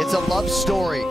it's a love story.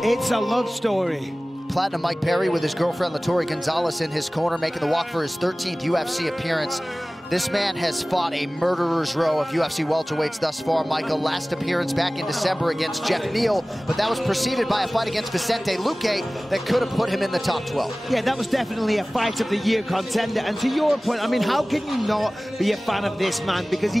It's a love story. Platinum Mike Perry with his girlfriend Latory Gonzalez in his corner, making the walk for his 13th UFC appearance. This man has fought a murderer's row of UFC welterweights thus far, Michael. Last appearance back in December against Geoff Neal, but that was preceded by a fight against Vicente Luque that could have put him in the top 12. Yeah, that was definitely a fight of the year contender. And to your point, I mean, how can you not be a fan of this man? Because he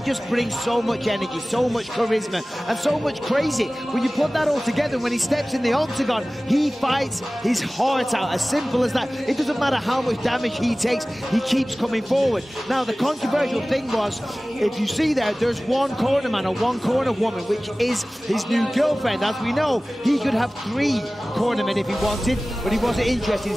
just brings so much energy, so much charisma, and so much crazy. When you put that all together, when he steps in the octagon, he fights his heart out. As simple as that. It doesn't matter how much damage he takes, he keeps coming forward. Now, the controversial thing was, if you see there, there's one corner man or one corner woman, which is his new girlfriend. As we know, he could have three cornermen if he wanted, but he wasn't interested. He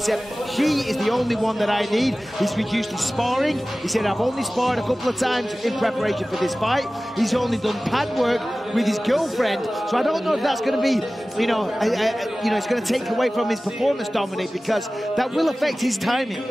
said, she is the only one that I need. He's reduced his sparring. He said, I've only sparred a couple of times in preparation for this fight. He's only done pad work with his girlfriend. So I don't know if that's going to be, you know, a, you know, it's going to take away from his performance, Dominic, because that will affect his timing.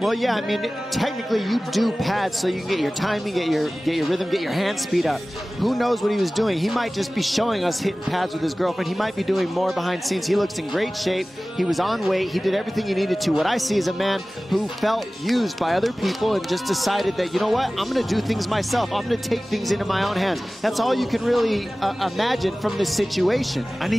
Well, yeah, I mean, technically you do pads so you can get your timing, get your get your rhythm, get your hand speed up. Who knows what he was doing? He might just be showing us hitting pads with his girlfriend. He might be doing more behind scenes. He looks in great shape. He was on weight. He did everything he needed to. What I see is a man who felt used by other people and just decided that, you know what, I'm going to do things myself. I'm going to take things into my own hands. That's all you can really uh, imagine from this situation. And he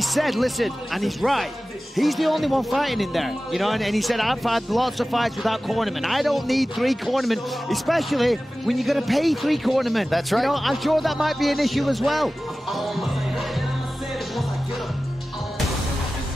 said, listen, and he's right. He's the only one fighting in there, you know, and, and he said, I've had lots of fights without cornermen. I don't need three cornermen, especially when you're going to pay three cornermen. That's right. You know, I'm sure that might be an issue as well.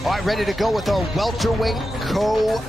All right, ready to go with our welterweight co